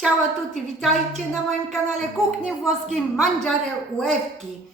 Ciao a tutti, witajcie na moim kanale Kuchni Włoskiej Mangiare Łewki.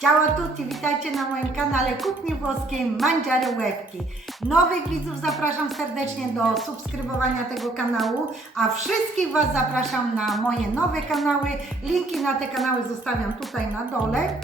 Ciao a tutti, witajcie na moim kanale Kuchni Włoskiej Mangiare Łewki. Nowych widzów zapraszam serdecznie do subskrybowania tego kanału, a wszystkich Was zapraszam na moje nowe kanały. Linki na te kanały zostawiam tutaj na dole.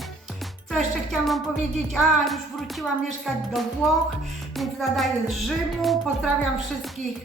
Co jeszcze chciałam Wam powiedzieć? A, już wróciłam mieszkać do Włoch, więc nadaję z Rzymu. Pozdrawiam wszystkich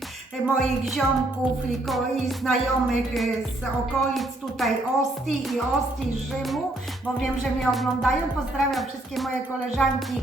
moich ziomków i, i znajomych e, z okolic tutaj Ostii i Ostii z Rzymu, bo wiem, że mnie oglądają. Pozdrawiam wszystkie moje koleżanki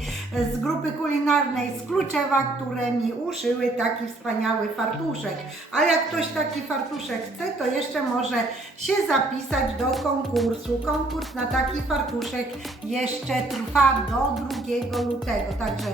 z grupy kulinarnej z Kluczewa, które mi uszyły taki wspaniały fartuszek. A jak ktoś taki fartuszek chce, to jeszcze może się zapisać do konkursu. Konkurs na taki fartuszek jeszcze trwa do 2 lutego, także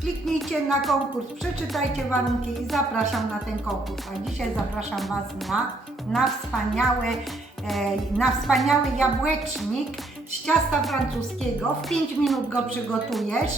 kliknijcie na konkurs, przeczytajcie warunki i zapraszam na ten konkurs. A dzisiaj zapraszam Was na, na, wspaniały, e, na wspaniały jabłecznik z ciasta francuskiego. W 5 minut go przygotujesz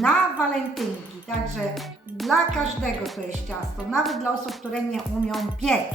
na walentynki. Także dla każdego to jest ciasto, nawet dla osób, które nie umią piec.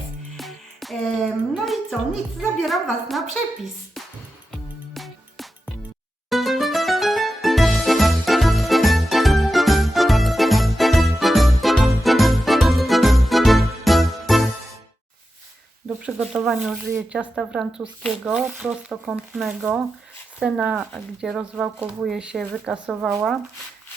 Em, No i co? Nic, zabieram Was na przepis. Do przygotowania użyję ciasta francuskiego prostokątnego. Scena, gdzie rozwałkowuje się, wykasowała,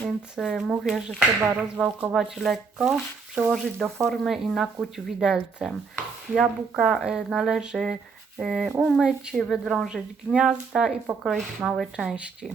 więc y, mówię, że trzeba rozwałkować lekko, przełożyć do formy i nakuć widelcem. Jabłka y, należy y, umyć, wydrążyć gniazda i pokroić małe części.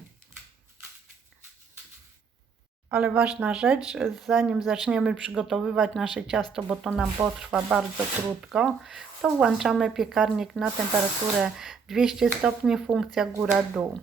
Ale ważna rzecz, zanim zaczniemy przygotowywać nasze ciasto, bo to nam potrwa bardzo krótko, to włączamy piekarnik na temperaturę 200 stopni, funkcja góra-dół.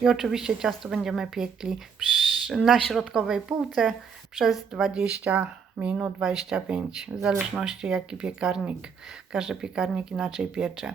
I oczywiście ciasto będziemy piekli na środkowej półce przez 20 minut, 25, w zależności jaki piekarnik, każdy piekarnik inaczej piecze.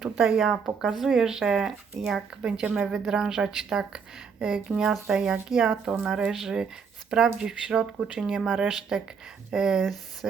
Tutaj ja pokazuję, że jak będziemy wydrążać tak y, gniazda jak ja, to należy sprawdzić w środku, czy nie ma resztek y, z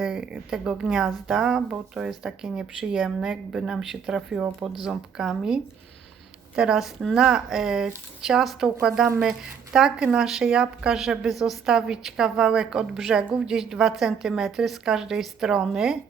tego gniazda, bo to jest takie nieprzyjemne, jakby nam się trafiło pod ząbkami. Teraz na y, ciasto układamy tak nasze jabłka, żeby zostawić kawałek od brzegu, gdzieś 2 cm z każdej strony.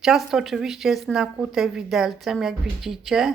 Ciasto oczywiście jest nakute widelcem, jak widzicie.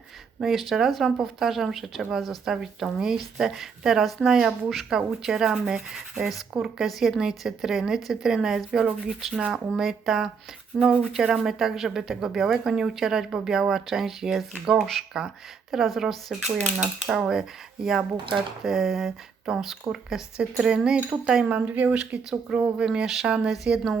No jeszcze raz Wam powtarzam, że trzeba zostawić to miejsce. Teraz na jabłuszka ucieramy e, skórkę z jednej cytryny. Cytryna jest biologiczna, umyta. No ucieramy tak, żeby tego białego nie ucierać, bo biała część jest gorzka. Teraz rozsypuję na całe jabłka te, tą skórkę z cytryny. I tutaj mam dwie łyżki cukru wymieszane z jedną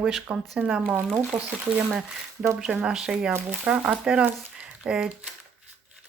łyżką cynamonu. Posypujemy dobrze nasze jabłka. A teraz e,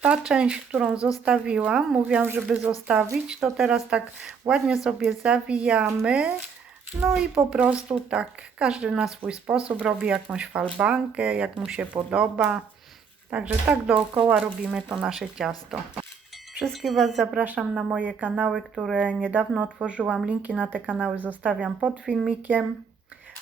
ta część, którą zostawiłam, mówiłam, żeby zostawić, to teraz tak ładnie sobie zawijamy. No i po prostu tak, każdy na swój sposób robi jakąś falbankę, jak mu się podoba. Także tak dookoła robimy to nasze ciasto. Wszystkich Was zapraszam na moje kanały, które niedawno otworzyłam. Linki na te kanały zostawiam pod filmikiem.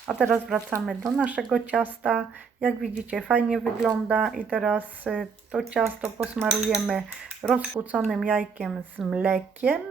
A teraz wracamy do naszego ciasta. Jak widzicie, fajnie wygląda. I teraz y, to ciasto posmarujemy rozkłuconym jajkiem z mlekiem.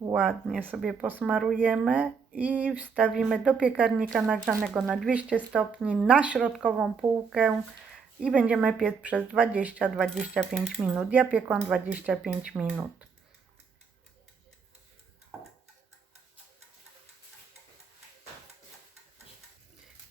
Ładnie sobie posmarujemy i wstawimy do piekarnika nagrzanego na 200 stopni na środkową półkę i będziemy piec przez 20-25 minut. Ja piekłam 25 minut.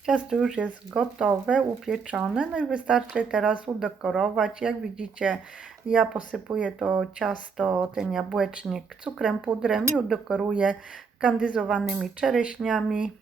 Ciasto już jest gotowe, upieczone, no i wystarczy teraz udekorować. Jak widzicie, ja posypuję to ciasto, ten jabłecznik cukrem pudrem i udekoruję kandyzowanymi czereśniami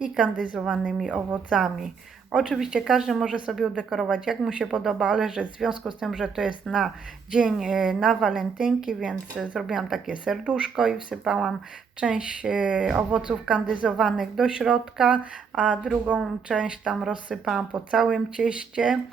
i kandyzowanymi owocami. Oczywiście każdy może sobie udekorować jak mu się podoba, ale że w związku z tym, że to jest na dzień e, na walentynki, więc e, zrobiłam takie serduszko i wsypałam część e, owoców kandyzowanych do środka, a drugą część tam rozsypałam po całym cieście.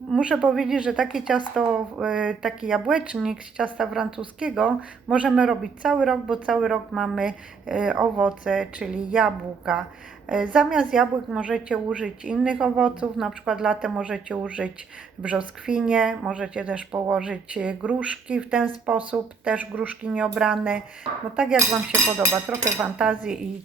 Muszę powiedzieć, że takie ciasto, e, taki jabłecznik z ciasta francuskiego możemy robić cały rok, bo cały rok mamy e, owoce, czyli jabłka. E, Zamiast jabłek możecie użyć innych owoców, na przykład latem możecie użyć brzoskwinie, możecie też położyć gruszki w ten sposób, też gruszki nieobrane, no tak jak Wam się podoba, trochę fantazji i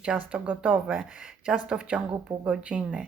ciasto gotowe, ciasto w ciągu pół godziny.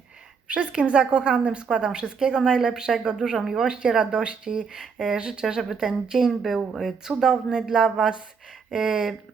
Wszystkim zakochanym składam wszystkiego najlepszego, dużo miłości, radości. E, Życzę, żeby ten dzień był e, cudowny dla Was. E,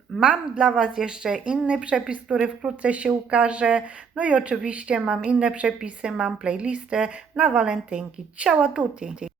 Mam dla Was jeszcze inny przepis, który wkrótce się ukaże. No i oczywiście mam inne przepisy, mam playlistę na walentynki. Ciao a tutti!